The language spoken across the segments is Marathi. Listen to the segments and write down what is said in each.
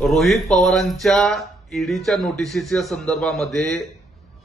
रोहित पवारांच्या ईडीच्या नोटिशीच्या संदर्भामध्ये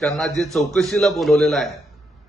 त्यांना जे चौकशीला बोलवलेलं आहे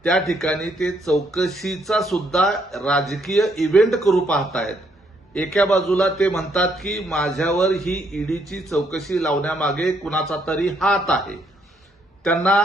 त्या ठिकाणी ते चौकशीचा सुद्धा राजकीय इव्हेंट करू पाहतायत. एका बाजूला ते म्हणतात की माझ्यावर ही ईडीची चौकशी लावण्यामागे कुणाचा तरी हात आहे. त्यांना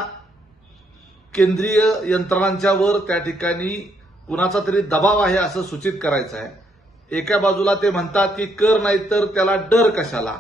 केंद्रीय यंत्रणांच्या वर त्या ठिकाणी कुणाचा तरी दबाव आहे असं सूचित करायचं आहे. एका बाजूला ते म्हणतात की कर नाही तर त्याला डर कशाला?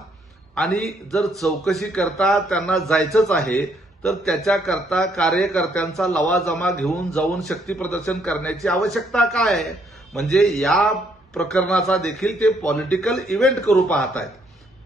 आणि जर चौकशी करता त्यांना जायचंच आहे तर त्याच्याकरता कार्यकर्त्यांचा लवाजमा घेऊन जाऊन शक्ती प्रदर्शन करण्याची आवश्यकता काय आहे? म्हणजे या प्रकरणाचा देखील ते पॉलिटिकल इव्हेंट करू पाहत आहेत.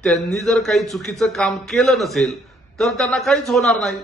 त्यांनी जर काही चुकीचं काम केलं नसेल तर त्यांना काहीच होणार नाही.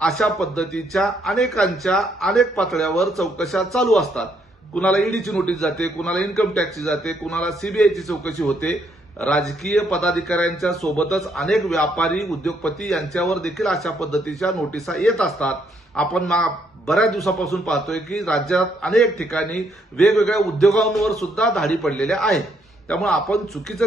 अशा पद्धतीच्या अनेकांच्या अनेक पातळ्यावर चौकशा चालू असतात. कुणाला ईडीची नोटीस जाते कुणाला इन्कम टॅक्सची जाते कुणाला सीबीआयची चौकशी होते राजकीय पदाधिकाऱ्यांच्या सोबतच अनेक व्यापारी उद्योगपती यांच्यावर देखील अशा पद्धतीच्या नोटिसा येत असतात. आपण मा- बऱ्याच दिवसापासून पाहतोय की राज्यात अनेक ठिकाणी वेगवेगळ्या उद्योगांवर सुद्धा धाडी पडलेल्या आहेत. त्यामुळे आपण चुकीचं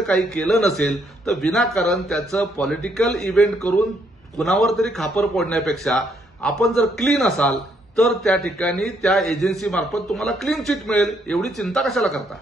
काही केलं नसेल तर विनाकारण त्याचं पॉलिटिकल इव्हेंट करून कुणावर तरी खापर पडण्यापेक्षा आपण जर क्लीन असाल तर त्या ठिकाणी त्या एजन्सी मार्फत तुम्हाला क्लीन चिट मिळेल. एवढी चिंता कशाला करता?